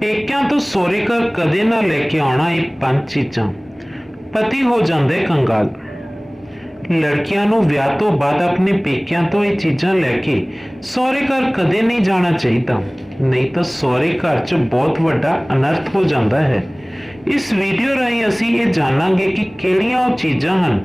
ਪੇਕਿਆਂ ਤੋਂ ਸੋਰੇ ਘਰ ਕਦੇ ਨਾ ਲੈ ਕੇ ਆਉਣਾ ਇਹ ਪੰਜ ਚੀਜ਼ਾਂ। ਪਤੀ ਹੋ ਜਾਂਦੇ ਕੰਗਾਲ। ਲੜਕੀਆਂ ਨੂੰ ਵਿਆਹ ਤੋਂ ਬਾਅਦ ਆਪਣੇ ਪੇਕਿਆਂ ਤੋਂ ਇਹ ਚੀਜ਼ਾਂ ਲੈ ਕੇ ਸਹੁਰੇ ਘਰ ਕਦੇ ਨਹੀਂ ਜਾਣਾ ਚਾਹੀਦਾ। ਨਹੀਂ ਤਾਂ ਸਹੁਰੇ ਘਰ 'ਚ ਬਹੁਤ ਵੱਡਾ ਅਨਰਥ ਹੋ ਜਾਂਦਾ ਹੈ। ਇਸ ਵੀਡੀਓ ਰਾਹੀਂ ਅਸੀਂ ਇਹ ਜਾਣਾਂਗੇ ਕਿ ਕਿਹੜੀਆਂ ਉਹ ਚੀਜ਼ਾਂ ਹਨ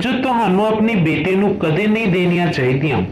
ਜੋ ਤੁਹਾਨੂੰ ਆਪਣੇ ਬੇਟੇ ਨੂੰ ਕਦੇ ਨਹੀਂ ਦੇਣੀਆਂ ਚਾਹੀਦੀਆਂ।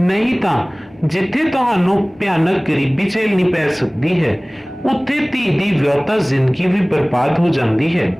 ਨਹੀਂ ਤਾਂ ਜਿੱਥੇ ਤੁਹਾਨੂੰ ਭਿਆਨਕ ਗਰੀਬੀ ਝੇਲਣੀ ਪੈ ਸਕਦੀ ਹੈ, ਉੱਥੇ ਧੀ ਦੀ ਵਿਆਹਤਾ ਜ਼ਿੰਦਗੀ ਵੀ ਬਰਬਾਦ ਹੋ ਜਾਂਦੀ ਹੈ।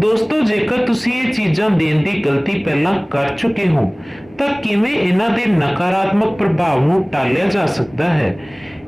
ਦੋਸਤੋ, ਜੇਕਰ ਤੁਸੀਂ ਇਹ ਚੀਜ਼ਾਂ ਦੇਣ ਦੀ ਗਲਤੀ ਪਹਿਲਾਂ ਕਰ ਚੁੱਕੇ ਹੋ, ਤਾਂ ਕਿਵੇਂ ਇਹਨਾਂ ਦੇ ਨਕਾਰਾਤਮਕ ਪ੍ਰਭਾਵ ਨੂੰ ਟਾਲਿਆ ਜਾ ਸਕਦਾ ਹੈ?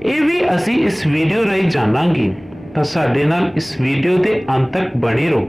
ਇਹ ਵੀ ਅਸੀਂ ਇਸ ਵੀਡੀਓ ਰਾਹੀਂ ਜਾਣਾਂਗੇ। ਤਾਂ ਸਾਡੇ ਨਾਲ ਇਸ ਵੀਡੀਓ ਦੇ ਅੰਤ ਤੱਕ ਬਣੇ ਰਹੋ।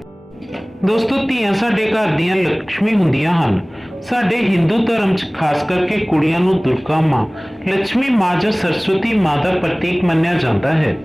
ਦੋਸਤੋ, ਧੀਆਂ ਸਾਡੇ ਘਰ ਦੀਆਂ ਲక్ష్ਮੀ ਹੁੰਦੀਆਂ ਹਨ। ਸਾਡੇ ਹਿੰਦੂ ਧਰਮ 'ਚ ਖਾਸ ਕਰਕੇ ਕੁੜੀਆਂ ਨੂੰ ਦੁਰਗਾ ਮਾਂ ਲక్ష్ਮੀ ਮਾਂ ਜਾਂ ਸਰਸਵਤੀ ਮਾਂ ਦਾ ਪ੍ਰਤੀਕ ਮੰਨਿਆ ਜਾਂਦਾ ਹੈ।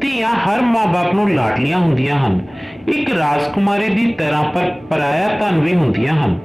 ਧੀਆਂ ਹਰ ਮਾਂ-ਬਾਪ ਨੂੰ ਲਾਡਲੀਆਂ ਹੁੰਦੀਆਂ ਹਨ। ਇੱਕ ਰਾਜਕੁਮਾਰੀ ਦੀ ਤਰ੍ਹਾਂ ਪਰ ਪਰਾਇਆ ਧਨ ਵੀ ਹੁੰਦੀਆਂ ਹਨ।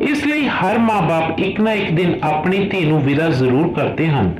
ਇਸ ਲਈ ਹਰ ਮਾਂ-ਬਾਪ ਇੱਕ ਨਾ ਇੱਕ ਦਿਨ ਆਪਣੀ ਧੀ ਨੂੰ ਵਿਦਾ ਜ਼ਰੂਰ ਕਰਦੇ ਹਨ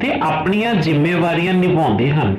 ਤੇ ਆਪਣੀਆਂ ਜ਼ਿੰਮੇਵਾਰੀਆਂ ਨਿਭਾਉਂਦੇ ਹਨ।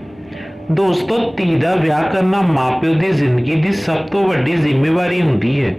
ਦੋਸਤੋ, ਧੀ ਦਾ ਵਿਆਹ ਕਰਨਾ ਮਾਪਿਓ ਦੀ ਜ਼ਿੰਦਗੀ ਦੀ ਸਭ ਤੋਂ ਵੱਡੀ ਜ਼ਿੰਮੇਵਾਰੀ ਹੁੰਦੀ ਹੈ।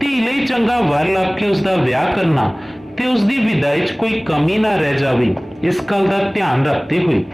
ਧੀ ਲਈ ਚੰਗਾ ਵਰ ਲੱਭ ਕੇ ਉਸ ਦਾ ਵਿਆਹ ਕਰਨਾ ਤੇ ਉਸ ਦੀ ਵਿਦਾਈ 'ਚ ਕੋਈ ਕਮੀ ਨਾ ਰਹਿ ਜਾਵੇ, ਇਸ ਗੱਲ ਦਾ ਧਿਆਨ ਰੱਖਦੇ ਹੋਏ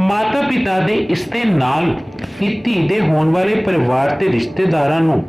ਮਾਤਾ ਪਿਤਾ ਦੇ ਇਸ ਦੇ ਨਾਲ ਹੀ ਧੀ ਦੇ ਹੋਣ ਵਾਲੇ ਪਰਿਵਾਰ ਤੇ ਰਿਸ਼ਤੇਦਾਰਾਂ ਨੂੰ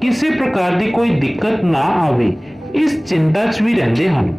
ਕਿਸੇ ਪ੍ਰਕਾਰ ਦੀ ਕੋਈ ਦਿੱਕਤ ਨਾ ਆਵੇ, ਇਸ ਚਿੰਤਾ 'ਚ ਵੀ ਰਹਿੰਦੇ ਹਨ।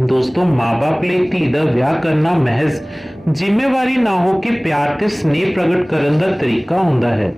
ਦੋਸਤੋ ਮਾਪੇ ਲਈ ਧੀ ਦਾ ਵਿਆਹ ਕਰਨਾ ਮਹਿਜ਼ ਜ਼ਿੰਮੇਵਾਰੀ ਨਾ ਹੋ ਕੇ ਪਿਆਰ ਤੇ ਸਨੇਹ ਪ੍ਰਗਟ ਕਰਨ ਦਾ ਤਰੀਕਾ ਹੁੰਦਾ ਹੈ।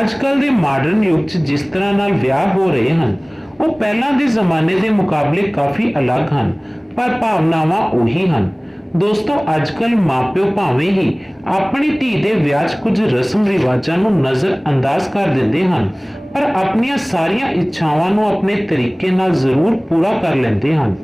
ਅੱਜ ਕੱਲ ਦੇ ਮਾਡਰਨ ਯੁੱਗ 'ਚ ਜਿਸ ਤਰ੍ਹਾਂ ਨਾਲ ਵਿਆਹ ਹੋ ਰਹੇ ਹਨ ਉਹ ਪਹਿਲਾਂ ਦੇ ਜ਼ਮਾਨੇ ਦੇ ਮੁਕਾਬਲੇ ਕਾਫੀ ਅਲੱਗ ਹਨ, ਪਰ ਭਾਵਨਾਵਾਂ ਉਹੀ ਹਨ। ਦੋਸਤੋ ਅੱਜ ਮਾਪਿਓ ਭਾਵੇਂ ਹੀ ਆਪਣੀ ਧੀ ਦੇ ਵਿਆਹ 'ਚ ਕੁਝ ਰਸਮ ਰਿਵਾਜਾਂ ਨੂੰ ਨਜ਼ਰ ਅੰਦਾਜ਼ ਕਰ ਦਿੰਦੇ ਹਨ, ਪਰ ਆਪਣੀਆਂ ਸਾਰੀਆਂ ਇੱਛਾਵਾਂ ਨੂੰ ਆਪਣੇ ਤਰੀਕੇ ਨਾਲ ਜ਼ਰੂਰ ਪੂਰਾ ਕਰ ਲੈਂਦੇ ਹਨ।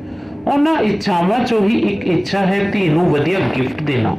ਉਹਨਾਂ ਇੱਛਾਵਾਂ ਚੋਂ ਹੀ ਇੱਕ ਇੱਛਾ ਹੈ ਧੀ ਨੂੰ ਵਧੀਆ ਗਿਫਟ ਦੇਣਾ।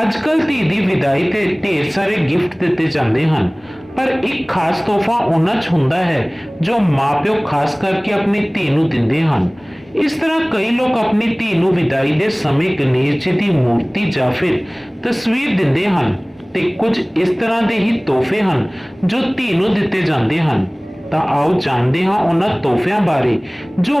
ਅੱਜ ਕੱਲ ਧੀ ਦੀ ਵਿਦਾਈ ਤੇ ਢੇਰ ਸਾਰੇ ਗਿਫਟ ਦਿੱਤੇ ਜਾਂਦੇ ਹਨ। ਪਰ ਇੱਕ ਖਾਸ ਤੋਹਫਾ ਉਹਨਾਂ 'ਚ ਹੁੰਦਾ ਹੈ, ਜੋ ਮਾਪਿਓ ਖਾਸ ਕਰਕੇ ਆਪਣੀ ਧੀ ਨੂੰ ਦਿੰਦੇ ਹਨ। ਇਸ ਤਰ੍ਹਾਂ ਕਈ ਲੋਕ ਆਪਣੀ ਧੀ ਨੂੰ ਵਿਦਾਈ ਦੇ ਸਮੇਂ ਗਣੇਸ਼ ਜੀ ਦੀ ਮੂਰਤੀ ਜਾਂ ਫਿਰ ਤਸਵੀਰ ਦਿੰਦੇ ਹਨ ਤੇ ਕੁਝ ਇਸ ਤਰ੍ਹਾਂ ਦੇ ਹੀ ਤੋਹਫੇ ਹਨ, ਜੋ ਧੀ ਨੂੰ ਦਿੱਤੇ ਜਾਂਦੇ ਹਨ। ਤਾਂ ਆਓ ਜਾਣਦੇ ਹਾਂ ਉਹਨਾਂ ਤੋਹਫਿਆਂ ਬਾਰੇ, ਜੋ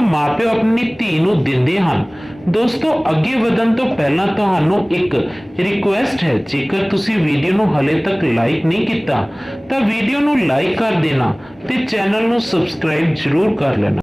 ਮਾਪਿਓ ਆਪਣੀ ਧੀ ਨੂੰ ਦਿੰਦੇ ਹਨ। ਦੋਸਤੋ, ਅੱਗੇ ਵਧਣ ਤੋਂ ਪਹਿਲਾਂ ਤੁਹਾਨੂੰ ਇੱਕ ਰਿਕੁਐਸਟ ਹੈ। ਜੇਕਰ ਤੁਸੀਂ ਵੀਡੀਓ ਨੂੰ ਹਲੇ ਤੱਕ ਲਾਈਕ ਨਹੀਂ ਕੀਤਾ, ਤਾਂ ਵੀਡੀਓ ਨੂੰ ਲਾਈਕ ਕਰ ਦੇਣਾ ਤੇ ਚੈਨਲ ਨੂੰ ਸਬਸਕ੍ਰਾਈਬ ਜ਼ਰੂਰ ਕਰ ਲੈਣਾ।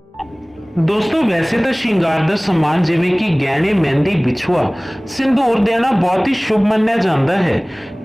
ਦੋਸਤੋ, ਵੈਸੇ ਤਾਂ ਸ਼ਿੰਗਾਰ ਦਾ ਸਮਾਨ ਜਿਵੇਂ ਕਿ ਗਹਿਣੇ, ਮਹਿੰਦੀ, ਵਿਛੂਆ, ਸਿੰਦੂਰ ਦੇਣਾ ਬਹੁਤ ਹੀ ਸ਼ੁਭ ਮੰਨਿਆ ਜਾਂਦਾ ਹੈ।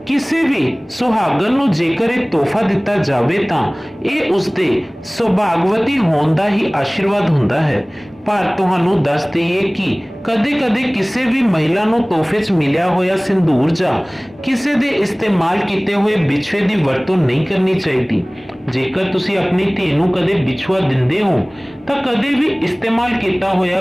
ਕਿਸੇ ਵੀ ਸੁਹਾਗਣ ਨੂੰ ਜੇਕਰ ਇਹ ਤੋਹਫਾ ਦਿੱਤਾ ਜਾਵੇ ਤਾਂ ਇਹ ਉਸਦੇ ਸੁਭਾਗਵਤੀ ਹੋਣ ਦਾ ਹੀ ਆਸ਼ੀਰਵਾਦ ਹੁੰਦਾ ਹੈ। ਪਰ ਤੁਹਾਨੂੰ ਦੱਸ ਦਈਏ ਕਿ ਕਦੇ-ਕਦੇ ਕਿਸੇ ਵੀ ਮਹਿਲਾ ਨੂੰ ਤੋਹਫੇ 'ਚ ਮਿਲਿਆ ਹੋਇਆ ਸਿੰਦੂਰ ਜਾਂ ਕਿਸੇ ਦੇ ਇਸਤੇਮਾਲ ਕੀਤੇ ਹੋਏ ਵਿਛਵੇ ਦੀ ਵਰਤੋਂ ਨਹੀਂ ਕਰਨੀ ਚਾਹੀਦੀ। ਜੇਕਰ ਤੁਸੀਂ ਆਪਣੀ ਧੀ ਨੂੰ ਕਦੇ ਵਿਛੂਆ ਦਿੰਦੇ ਹੋ, ਤਾਂ ਕਦੇ ਵੀ ਇਸਤੇਮਾਲ ਕੀਤਾ ਹੋਇਆ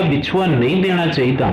ਵਿਛੂਆ ਨਹੀਂ ਦੇਣਾ ਚਾਹੀਦਾ।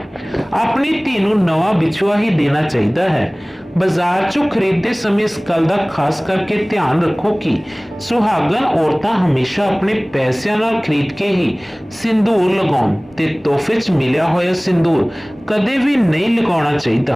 ਆਪਣੀ ਧੀ ਨੂੰ ਨਵਾਂ ਵਿਛੂਆ ਹੀ ਦੇਣਾ ਚਾਹੀਦਾ ਹੈ। ਬਾਜ਼ਾਰ 'ਚੋਂ ਖਰੀਦਦੇ ਸਮੇਂ ਇਸ ਗੱਲ ਦਾ ਖਾਸ ਕਰਕੇ ਧਿਆਨ ਰੱਖੋ ਕਿ ਸੁਹਾਗਣ ਔਰਤਾਂ ਹਮੇਸ਼ਾ ਆਪਣੇ ਪੈਸਿਆਂ ਨਾਲ ਖਰੀਦ ਕੇ ਹੀ ਸਿੰਦੂਰ ਲਗਾਉਣ ਤੇ ਤੋਹਫੇ 'ਚ ਮਿਲਿਆ ਹੋਇਆ ਸਿੰਦੂਰ ਕਦੇ ਵੀ ਨਹੀਂ ਲਗਾਉਣਾ ਚਾਹੀਦਾ।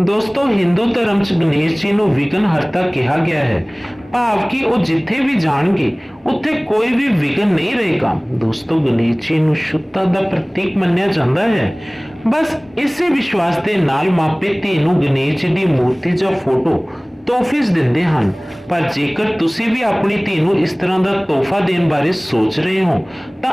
ਦੋਸਤੋ, ਹਿੰਦੂ ਧਰਮ 'ਚ ਗਣੇਸ਼ ਜੀ ਨੂੰ ਵਿਘਨ ਹਰਤਾ ਕਿਹਾ ਗਿਆ ਹੈ। ਭਾਵ ਕਿ ਉਹ ਜਿੱਥੇ ਵੀ ਜਾਣਗੇ, ਉੱਥੇ ਕੋਈ ਵੀ ਵਿਘਨ ਨਹੀਂ ਰਹੇਗਾ। ਦੋਸਤੋ, ਗਣੇਸ਼ ਜੀ ਨੂੰ ਸ਼ੁੱਧਤਾ ਦਾ ਪ੍ਰਤੀਕ ਮੰਨਿਆ ਜਾਂਦਾ ਹੈ। ਬਸ ਇਸੇ ਵਿਸ਼ਵਾਸ ਦੇ ਨਾਲ ਮਾਪੇ ਧੀ ਨੂੰ ਗਣੇਸ਼ ਦੀ ਮੂਰਤੀ ਜਾਂ ਫੋਟੋ ਤੋਹਫੇਸ ਦਿੰਦੇ ਹਨ। ਪਰ ਜੇਕਰ ਤੁਸੀਂ ਵੀ ਆਪਣੀ ਧੀ ਨੂੰ ਇਸ ਤਰ੍ਹਾਂ ਦਾ ਤੋਹਫਾ ਦੇਣ ਬਾਰੇ ਸੋਚ ਰਹੇ ਹੋ, ਤਾਂ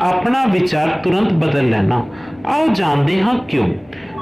ਆਪਣਾ ਵਿਚਾਰ ਤੁਰੰਤ ਬਦਲ ਲੈਣਾ। ਆਓ ਜਾਣਦੇ ਹਾਂ ਕਿਉਂ?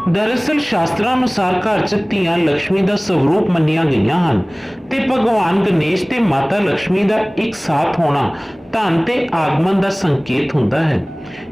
ਦਰਅਸਲ ਸ਼ਾਸਤਰਾਂ ਅਨੁਸਾਰ ਘਰ 'ਚ ਧੀਆਂ ਲక్ష్ਮੀ ਦਾ ਸਵਰੂਪ ਮੰਨੀਆਂ ਗਈਆਂ ਹਨ ਤੇ ਭਗਵਾਨ ਗਣੇਸ਼ ਤੇ ਮਾਤਾ ਲక్ష్ਮੀ ਦਾ ਇੱਕ ਸਾਥ ਹੋਣਾ ਧਨ ਤੇ ਆਗਮਨ ਦਾ ਸੰਕੇਤ ਹੁੰਦਾ ਹੈ।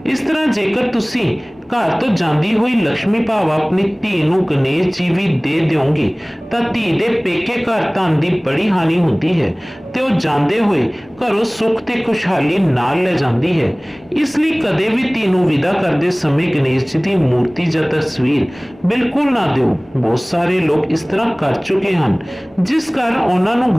ਇਸ ਤਰ੍ਹਾਂ ਜੇਕਰ ਤੁਸੀਂ ਘਰ ਤੋਂ ਜਾਂਦੀ ਹੋਈ ਲక్ష్ਮੀ ਭਾਵ ਆਪਣੀ ਧੀ ਨੂੰ ਗਣੇਸ਼ ਜੀ ਵੀ ਦੇ ਦਿਓਗੇ। ਤਾਂ ਧੀ ਦੇ ਪੇਕੇ ਘਰ ਧਨ ਦੀ ਬੜੀ ਹਾਨੀ ਹੁੰਦੀ ਹੈ ਤੇ ਉਹ ਜਾਂਦੇ ਹੋਏ ਘਰੋਂ ਸੁੱਖ ਤੇ ਖੁਸ਼ਹਾਲੀ ਨਾਲ ਲੈ ਜਾਂਦੀ ਹੈ। ਇਸ ਲਈ ਕਦੇ ਵੀ ਧੀ ਨੂੰ ਵਿਦਾ ਕਰਦੇ ਸਮੇਂ ਗਣੇਸ਼ ਜੀ ਦੀ ਮੂਰਤੀ ਜਾਂ ਤਸਵੀਰ ਬਿਲਕੁਲ ਨਾ ਦਿਓ। ਬਹੁਤ ਸਾਰੇ ਲੋਕ ਇਸ ਤਰ੍ਹਾਂ ਕਰ ਚੁੱਕੇ ਹਨ, ਜਿਸ ਕਾਰਨ ਉਹਨਾਂ ਨੂੰ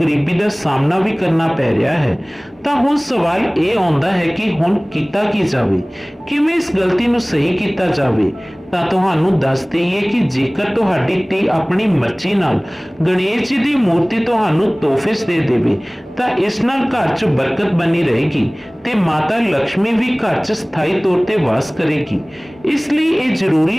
ਗਰੀਬੀ ਦਾ ਸਾਹਮਣਾ ਵੀ ਕਰਨਾ ਪੈ ਰਿਹਾ ਹੈ। ਤਾਂ ਹੁਣ ਸਵਾਲ ਇਹ ਆਉਂਦਾ ਹੈ ਕਿ ਹੁਣ ਕੀਤਾ ਕੀ ਜਾਵੇ? ਕਿਵੇਂ ਇਸ ਗਲਤੀ ਨੂੰ ਸਹੀ ਕੀਤਾ ਜਾਵੇ? ਤਾਂ ਤੁਹਾਨੂੰ ਦੱਸ ਦਈਏ ਕਿ ਜੇਕਰ ਤੁਹਾਡੀ ਧੀ ਆਪਣੀ ਮਰਜ਼ੀ ਨਾਲ ਗਣੇਸ਼ ਜੀ ਦੀ ਮੂਰਤੀ ਤੁਹਾਨੂੰ ਤੋਹਫੇ 'ਚ ਦੇ ਦੇਵੇ, ਤਾਂ ਇਸ ਨਾਲ ਘਰ 'ਚ ਬਰਕਤ ਬਣੀ ਰਹੇਗੀ ਤੇ ਮਾਤਾ ਲక్ష్ਮੀ ਵੀ ਘਰ 'ਚ ਸਥਾਈ ਤੌਰ ਤੇ ਵਾਸ ਕਰੇਗੀ। ਇਸ ਲਈ ਇਹ ਜ਼ਰੂਰੀ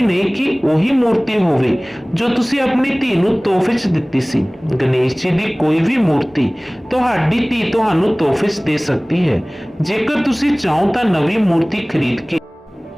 ਨਹੀਂ ਕਿ ਉਹੀ ਮੂਰਤੀ ਹੋਵੇ ਜੋ ਤੁਸੀਂ ਆਪਣੀ ਧੀ ਨੂੰ ਤੋਹਫੇ 'ਚ ਦਿੱਤੀ ਸੀ। ਗਣੇਸ਼ ਜੀ ਦੀ ਕੋਈ ਵੀ ਮੂਰਤੀ ਤੁਹਾਡੀ ਧੀ ਤੁਹਾਨੂੰ ਤੋਹਫੇ 'ਚ ਦੇ ਸਕਦੀ ਹੈ। ਜੇਕਰ ਤੁਸੀਂ ਚਾਹੋ ਤਾਂ ਨਵੀਂ ਮੂਰਤੀ ਖਰੀਦ ਕੇ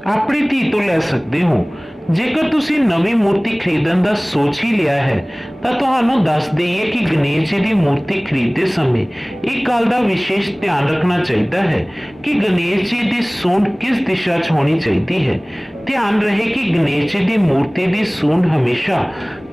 ਆਪਣੀ ਧੀ ਤੋਂ ਲੈ ਸਕਦੇ ਹੋ। ਜੇਕਰ ਤੁਸੀਂ ਨਵੀਂ ਮੂਰਤੀ ਖਰੀਦਣ ਦਾ ਸੋਚ ਹੀ ਲਿਆ ਹੈ, ਤਾਂ ਤੁਹਾਨੂੰ ਦੱਸ ਦਈਏ ਕਿ ਗਣੇਸ਼ ਜੀ ਦੀ ਮੂਰਤੀ ਖਰੀਦਦੇ ਸਮੇਂ ਇੱਕ ਗੱਲ ਦਾ ਵਿਸ਼ੇਸ਼ ਧਿਆਨ ਰੱਖਣਾ ਚਾਹੀਦਾ ਹੈ ਕਿ ਗਣੇਸ਼ ਜੀ ਦੀ ਸੂੰਡ ਕਿਸ ਦਿਸ਼ਾ 'ਚ ਹੋਣੀ ਚਾਹੀਦੀ ਹੈ। ਧਿਆਨ ਰਹੇ ਕਿ ਗਣੇਸ਼ ਜੀ ਦੀ ਮੂਰਤੀ ਦੀ ਸੂੰਡ ਹਮੇਸ਼ਾ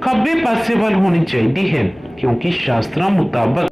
ਖੱਬੇ ਪਾਸੇ ਵੱਲ ਹੋਣੀ ਚਾਹੀਦੀ ਹੈ, ਕਿਉਂਕਿ ਸ਼ਾਸਤਰਾਂ ਮੁਤਾਬਕ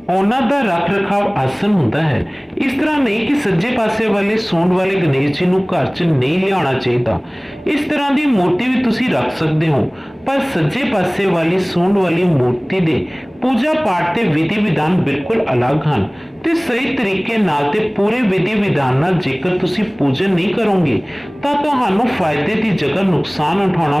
ਉਹਨਾਂ ਦਾ ਰੱਖ ਰਖਾਵ ਆਸਨ ਹੁੰਦਾ ਹੈ। ਇਸ ਤਰ੍ਹਾਂ ਨਹੀਂ ਕਿ ਸੱਜੇ ਪਾਸੇ ਵਾਲੇ ਸੌਂਡ ਵਾਲੇ ਗਣੇਸ਼ ਜੀ ਨੂੰ ਘਰ 'ਚ ਨਹੀਂ ਲਿਆਉਣਾ ਚਾਹੀਦਾ। ਇਸ ਤਰ੍ਹਾਂ ਦੀ ਮੂਰਤੀ ਵੀ ਤੁਸੀਂ ਰੱਖ ਸਕਦੇ ਹੋ। ਪਰ ਸੱਜੇ ਪਾਸੇ ਵਾਲੀ ਸੌਂਡ ਵਾਲੀ ਮੂਰਤੀ ਦੇ ਪੂਜਾ ਪਾਠ ਤੇ ਵਿਧੀ ਵਿਧਾਨ ਬਿਲਕੁਲ ਅਲੱਗ ਹਨ ਤੇ ਸਹੀ ਤਰੀਕੇ ਨਾਲ ਤੇ ਪੂਰੇ ਵਿਧੀ ਵਿਧਾਨ ਨਾਲ ਜੇਕਰ ਤੁਸੀਂ ਪੂਜਨ ਨਹੀਂ ਕਰੋਗੇ, ਤਾਂ ਤੁਹਾਨੂੰ ਫਾਇਦੇ ਦੀ ਜਗ੍ਹਾ ਨੁਕਸਾਨ ਉਠਾਉਣਾ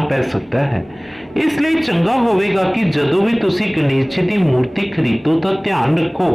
ਪੈ ਸਕਦਾ ਹੈ। ਇਸ ਲਈ ਚੰਗਾ ਹੋਵੇਗਾ ਕਿ ਜਦੋਂ ਵੀ ਤੁਸੀਂ ਗਣੇਸ਼ ਜੀ ਦੀ ਮੂਰਤੀ ਖਰੀਦੋ ਤਾਂ ਧਿਆਨ ਰੱਖੋ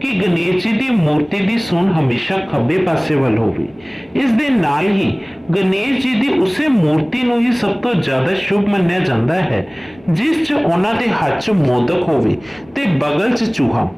ਕਿ ਗਣੇਸ਼ ਜੀ ਦੀ ਮੂਰਤੀ ਦੀ ਸੁਣ ਹਮੇਸ਼ਾ ਖੱਬੇ ਪਾਸੇ ਵੱਲ ਹੋਵੇ। ਇਸ ਦੇ ਨਾਲ ਹੀ ਗਣੇਸ਼ ਜੀ ਦੀ ਉਸੇ ਮੂਰਤੀ ਨੂੰ ਹੀ ਸਭ ਤੋਂ ਜ਼ਿਆਦਾ ਸ਼ੁਭ ਮੰਨਿਆ ਜਾਂਦਾ ਹੈ, ਜਿਸ 'ਚ ਉਹਨਾਂ ਦੇ ਹੱਥ 'ਚ ਮੋਦਕ ਹੋਵੇ ਤੇ ਬਗਲ 'ਚ ਚੂਹਾ।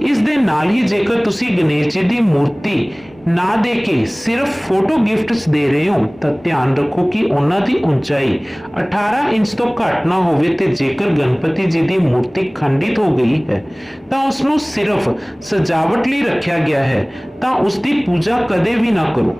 ਇਸ ਦੇ ਨਾਲ ਹੀ ਜੇਕਰ ਤੁਸੀਂ ਗਣੇਸ਼ ਜੀ ਦੀ ਮੂਰਤੀ ਨਾ ਦੇ ਕੇ ਸਿਰਫ ਫੋਟੋ ਗਿਫਟਸ ਦੇ ਰਹੇ ਹੋ, ਤਾਂ ਧਿਆਨ ਰੱਖੋ ਕਿ ਉਹਨਾਂ ਦੀ ਉਚਾਈ 18 ਇੰਚ ਤੋਂ ਘੱਟ ਨਾ ਹੋਵੇ ਤੇ ਜੇਕਰ ਗਣਪਤੀ ਜੀ ਦੀ ਮੂਰਤੀ ਖੰਡਿਤ ਹੋ ਗਈ ਹੈ, ਤਾਂ ਉਸ ਨੂੰ ਸਿਰਫ ਸਜਾਵਟ ਲਈ ਰੱਖਿਆ ਗਿਆ ਹੈ, ਤਾਂ ਉਸ ਦੀ ਪੂਜਾ ਕਦੇ ਵੀ ਨਾ ਕਰੋ।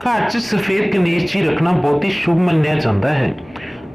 ਘਰ 'ਚ ਸਫੇਦ ਗਣੇਸ਼ ਜੀ ਰੱਖਣਾ ਬਹੁਤ ਹੀ ਸ਼ੁਭ ਮੰਨਿਆ ਜਾਂਦਾ ਹੈ।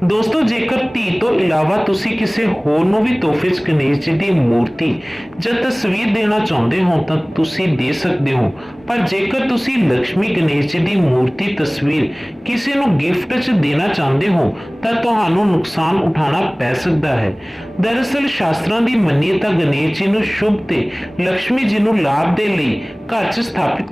ਦੋਸਤੋ, ਜੇਕਰ ਧੀ ਤੋਂ ਇਲਾਵਾ ਤੁਸੀਂ ਕਿਸੇ ਹੋਰ ਨੂੰ ਵੀ ਤੋਹਫੇ 'ਚ ਗਣੇਸ਼ ਜੀ ਦੀ ਮੂਰਤੀ ਜਾਂ ਤਸਵੀਰ ਦੇਣਾ ਚਾਹੁੰਦੇ ਹੋ, ਤਾਂ ਤੁਸੀਂ ਦੇ ਸਕਦੇ ਹੋ। ਪਰ ਜੇਕਰ ਤੁਸੀਂ ਲక్ష్ਮੀ ਗਣੇਸ਼ ਜੀ ਦੀ ਮੂਰਤੀ, ਤਸਵੀਰ ਕਿਸੇ ਨੂੰ ਗਿਫਟ 'ਚ ਦੇਣਾ ਚਾਹੁੰਦੇ ਹੋ, ਤਾਂ ਤੁਹਾਨੂੰ ਨੁਕਸਾਨ ਉਠਾਉਣਾ ਪੈ ਸਕਦਾ ਹੈ। ਦਰਅਸਲ, ਸ਼ਾਸਤਰਾਂ ਦੀ ਮੰਨੀਏ ਤਾਂ ਗਣੇਸ਼ ਜੀ ਨੂੰ ਸ਼ੁਭ ਤੇ ਲక్ష్ਮੀ ਜੀ ਨੂੰ ਲਾਭ ਦੇ ਲਈ ਘਰ 'ਚ ਸਥਾਪਿਤ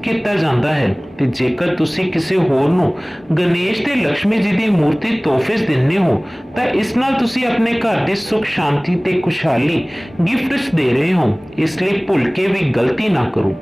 ਕੀਤਾ ਜਾਂਦਾ ਹੈ। ਤੇ ਜੇਕਰ ਤੁਸੀਂ ਕਿਸੇ ਹੋਰ ਨੂੰ ਗਣੇਸ਼ ਤੇ ਲక్ష్ਮੀ ਜੀ ਦੀ ਮੂਰਤੀ ਤੋਹਫੇ 'ਚ ਦਿੰਦੇ ਹੋ, ਤਾਂ ਇਸ ਨਾਲ ਤੁਸੀਂ ਆਪਣੇ ਘਰ ਦੇ ਸੁੱਖ, ਸ਼ਾਂਤੀ ਤੇ ਖੁਸ਼ਹਾਲੀ ਗਿਫਟਸ ਦੇ ਰਹੇ ਹੋ। ਇਸ ਲਈ ਭੁੱਲ ਕੇ ਵੀ ਗਲਤੀ ਨਾ ਕਰੋ।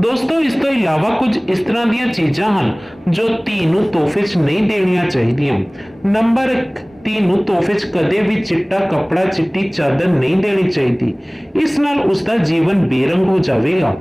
ਦੋਸਤੋ, ਇਸ ਤੋਂ ਇਲਾਵਾ ਕੁਝ ਇਸ ਤਰ੍ਹਾਂ ਦੀਆਂ ਚੀਜ਼ਾਂ ਹਨ, ਜੋ ਧੀ ਨੂੰ ਤੋਹਫੇ 'ਚ ਨਹੀਂ ਦੇਣੀਆਂ ਚਾਹੀਦੀਆਂ। ਨੰਬਰ 1 ਧੀ ਨੂੰ ਤੋਹਫੇ 'ਚ ਕਦੇ ਵੀ ਚਿੱਟਾ ਕੱਪੜਾ, ਚਿੱਟੀ ਚਾਦਰ ਨਹੀਂ ਦੇਣੀ ਚਾਹੀਦੀ। ਇਸ ਨਾਲ ਉਸ ਦਾ ਜੀਵਨ ਬੇਰੰਗ ਹੋ ਜਾਵੇਗਾ।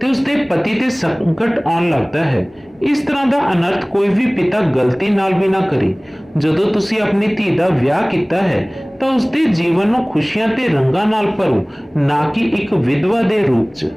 ਤੇ ਉਸਦੇ ਪਤੀ ਤੇ ਸੰਕਟ ਆਉਣ ਲੱਗਦਾ ਹੈ। ਇਸ ਤਰ੍ਹਾਂ ਦਾ ਅਨਰਥ ਕੋਈ ਵੀ ਪਿਤਾ ਗਲਤੀ ਨਾਲ ਵੀ ਨਾ ਕਰੇ। ਜਦੋਂ ਤੁਸੀਂ ਆਪਣੀ ਧੀ ਦਾ ਵਿਆਹ ਕੀਤਾ ਹੈ, ਤਾਂ ਉਸਦੇ ਜੀਵਨ ਨੂੰ ਖੁਸ਼ੀਆਂ ਤੇ ਰੰਗਾਂ ਨਾਲ ਭਰੋ, ਨਾ ਕਿ ਇੱਕ ਵਿਧਵਾ ਦੇ ਰੂਪ 'ਚ।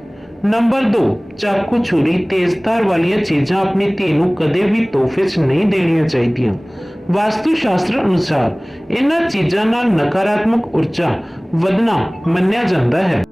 ਨੰਬਰ 2 ਚਾਕੂ ਛੁਰੀ, ਤੇਜ਼ਧਾਰ ਵਾਲੀਆਂ ਚੀਜ਼ਾਂ ਆਪਣੀ ਧੀ ਨੂੰ ਕਦੇ ਵੀ ਤੋਹਫੇ 'ਚ ਨਹੀਂ ਦੇਣੀਆਂ ਚਾਹੀਦੀਆਂ। ਵਾਸਤੂ ਸ਼ਾਸਤਰ ਅਨੁਸਾਰ, ਇਹਨਾਂ ਚੀਜ਼ਾਂ ਨਾਲ ਨਕਾਰਾਤਮਕ ਊਰਜਾ ਵਧਣਾ ਮੰਨਿਆ ਜਾਂਦਾ ਹੈ।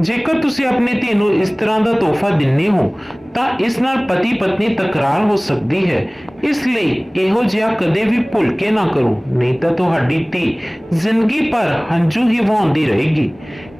ਜੇਕਰ ਤੁਸੀਂ ਆਪਣੀ ਧੀ ਨੂੰ ਇਸ ਤਰ੍ਹਾਂ ਦਾ ਤੋਹਫਾ ਦਿੰਦੇ ਹੋ, ਤਾਂ ਇਸ ਨਾਲ ਪਤੀ ਪਤਨੀ ਤਕਰਾਰ ਹੋ ਸਕਦੀ ਹੈ। ਇਸ ਲਈ ਇਹੋ ਜਿਹਾ ਕਦੇ ਵੀ ਭੁੱਲ ਕੇ ਨਾ ਕਰੋ, ਨਹੀਂ ਤਾਂ ਤੁਹਾਡੀ ਧੀ ਜ਼ਿੰਦਗੀ ਭਰ ਹੰਝੂ ਹੀ ਵਹਾਉਂਦੀ ਰਹੇਗੀ।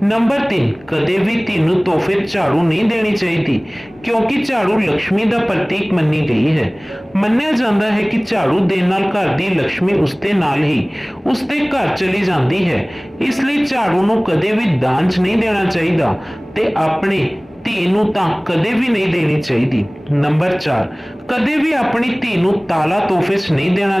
ਨੰਬਰ 3 ਕਦੇ ਵੀ ਧੀ ਨੂੰ ਤੋਹਫੇ ਝਾੜੂ ਨਹੀਂ ਦੇਣੀ ਚਾਹੀਦੀ, ਕਿਉਂਕਿ ਝਾੜੂ ਲక్ష్ਮੀ ਦਾ ਪ੍ਰਤੀਕ ਮੰਨੀ ਗਈ ਹੈ। ਮੰਨਿਆ ਜਾਂਦਾ ਹੈ ਕਿ ਝਾੜੂ ਦੇਣ ਨਾਲ ਘਰ ਦੀ ਲక్ష్ਮੀ ਉਸਦੇ ਨਾਲ ਹੀ, ਉਸਦੇ ਘਰ ਚਲੀ ਜਾਂਦੀ ਹੈ। ਇਸ ਲਈ ਝਾੜੂ ਨੂੰ ਕਦੇ ਵੀ ਦਾਨ 'ਚ ਨਹੀਂ ਦੇਣਾ ਚਾਹੀਦਾ ਤੇ ਆਪਣੇ ਧੀ ਨੂੰ ਤਾਂ ਕਦੇ ਵੀ ਨਹੀਂ ਦੇਣੀ ਚਾਹੀਦੀ। ਨੰਬਰ 4 ਕਦੇ ਵੀ ਆਪਣੀ ਧੀ ਨੂੰ ਤਾਲਾ ਤੋਹਫੇ 'ਚ ਨਹੀਂ ਦੇਣਾ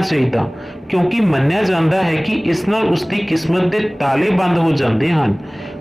ਚਾਹੀਦਾ, ਕਿਉਂਕਿ ਮੰਨਿਆ ਜਾਂਦਾ ਹੈ ਕਿ ਇਸ ਨਾਲ ਉਸਦੀ ਕਿਸਮਤ ਦੇ ਤਾਲੇ ਬੰਦ ਹੋ ਜਾਂਦੇ ਹਨ।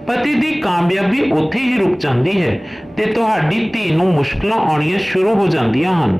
ਪਤੀ ਦੀ ਕਾਮਯਾਬੀ ਉੱਥੇ ਹੀ ਰੁਕ ਜਾਂਦੀ ਹੈ ਤੇ ਤੁਹਾਡੀ ਧੀ ਨੂੰ ਮੁਸ਼ਕਲਾਂ ਆਉਣੀਆਂ ਸ਼ੁਰੂ ਹੋ ਜਾਂਦੀਆਂ ਹਨ।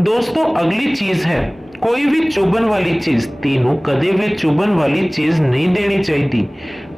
ਦੋਸਤੋ, ਅਗਲੀ ਚੀਜ਼ ਹੈ, ਕੋਈ ਵੀ ਚੁਬਨ ਵਾਲੀ ਚੀਜ਼, ਧੀ ਨੂੰ ਕਦੇ ਵੀ ਚੁਬਨ ਵਾਲੀ ਚੀਜ਼ ਨਹੀਂ ਦੇਣੀ ਚਾਹੀਦੀ।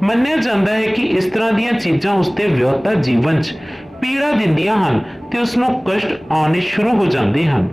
ਮੰਨਿਆ ਜਾਂਦਾ ਹੈ ਕਿ ਇਸ ਤਰ੍ਹਾਂ ਦੀਆਂ ਚੀਜ਼ਾਂ ਉਸਦੇ ਵਿਅਹਤਾ ਜੀਵਨ 'ਚ ਪੀੜਾ ਦਿੰਦੀਆਂ ਹਨ ਤੇ ਉਸ ਨੂੰ ਕਸ਼ਟ ਆਉਣੇ ਸ਼ੁਰੂ ਹੋ ਜਾਂਦੇ ਹਨ।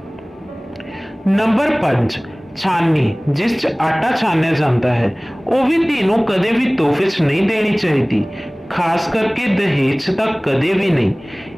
ਨੰਬਰ 5 ਛਾਨਣੀ, ਜਿਸ 'ਚ ਆਟਾ ਛਾਨਿਆ ਜਾਂਦਾ ਹੈ, ਉਹ ਵੀ ਧੀ ਨੂੰ ਕਦੇ ਵੀ ਤੋਹਫੇ 'ਚ ਨਹੀਂ ਦੇਣੀ ਚਾਹੀਦੀ, ਖਾਸ ਕਰਕੇ ਦਹੇਜ ਤਾਂ ਕਦੇ ਵੀ ਨਹੀਂ।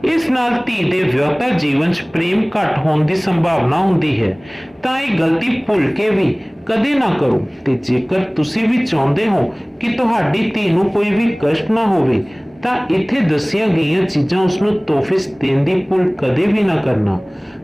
ਇਸ ਨਾਲ ਧੀ ਦੇ ਵਿਅਹਤਾ ਜੀਵਨ 'ਚ ਪ੍ਰੇਮ ਘੱਟ ਹੋਣ ਦੀ ਸੰਭਾਵਨਾ ਹੁੰਦੀ ਹੈ। ਤਾਂ ਇਹ ਗਲਤੀ ਭੁੱਲ ਕੇ ਵੀ ਕਦੇ ਨਾ ਕਰੋ। ਤੇ ਜੇਕਰ ਤੁਸੀਂ ਵੀ ਚਾਹੁੰਦੇ ਹੋ ਕਿ ਤੁਹਾਡੀ ਧੀ ਨੂੰ ਕੋਈ ਵੀ ਕਸ਼ਟ ਨਾ ਹੋਵੇ ਤਾਂ ਇੱਥੇ ਦੱਸੀਆਂ ਗਈਆਂ ਚੀਜ਼ਾਂ ਉਸ ਨੂੰ ਤੋਹਫੇ ਦੇਣ ਦੀ ਭੁੱਲ ਕਦੇ ਵੀ ਨਾ ਕਰਨਾ।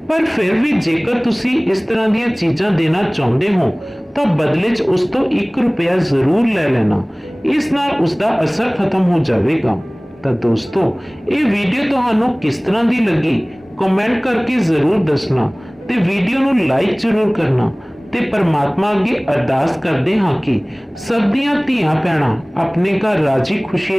ਪਰ ਫਿਰ ਵੀ ਜੇਕਰ ਤੁਸੀਂ ਇਸ ਤਰ੍ਹਾਂ ਦੀਆਂ ਚੀਜ਼ਾਂ ਦੇਣਾ ਚਾਹੁੰਦੇ ਹੋ, ਤਾਂ ਬਦਲੇ 'ਚ ਉਸ ਤੋਂ 1 ਰੁਪਿਆ ਜ਼ਰੂਰ ਲੈ ਲੈਣਾ। ਇਸ ਨਾਲ ਉਸ ਦਾ ਅਸਰ ਖਤਮ ਹੋ ਜਾਵੇਗਾ। ਤਾਂ ਦੋਸਤੋ, ਇਹ ਵੀਡੀਓ ਤੁਹਾਨੂੰ ਕਿਸ ਤਰ੍ਹਾਂ ਦੀ ਲੱਗੀ? ਕਮੈਂਟ ਕਰਕੇ ਜ਼ਰੂਰ ਦੱਸਣਾ ਤੇ ਵੀਡੀਓ ਨੂੰ ਲਾਈਕ ਜ਼ਰੂਰ ਕਰਨਾ। ਤੇ ਪਰਮਾਤਮਾ ਅੱਗੇ ਅਰਦਾਸ ਕਰਦੇ ਹਾਂ ਕਿ ਸਭ ਦੀਆਂ ਧੀਆਂ ਭੈਣਾਂ ਆਪਣੇ ਘਰ ਰਾਜੀ ਖੁਸ਼ੀ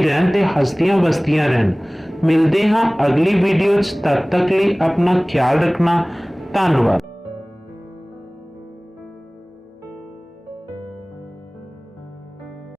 ਰਹਿਣ ਤੇ ਹਸਤੀਆਂ ਵਸਤੀਆਂ ਰਹਿਣ। ਮਿਲਦੇ ਹਾਂ ਅਗਲੀ ਵੀਡੀਓ 'ਚ। ਤਦ ਤੱਕ ਲਈ ਆਪਣਾ ਖਿਆਲ ਰੱਖਣਾ। ਧੰਨਵਾਦ।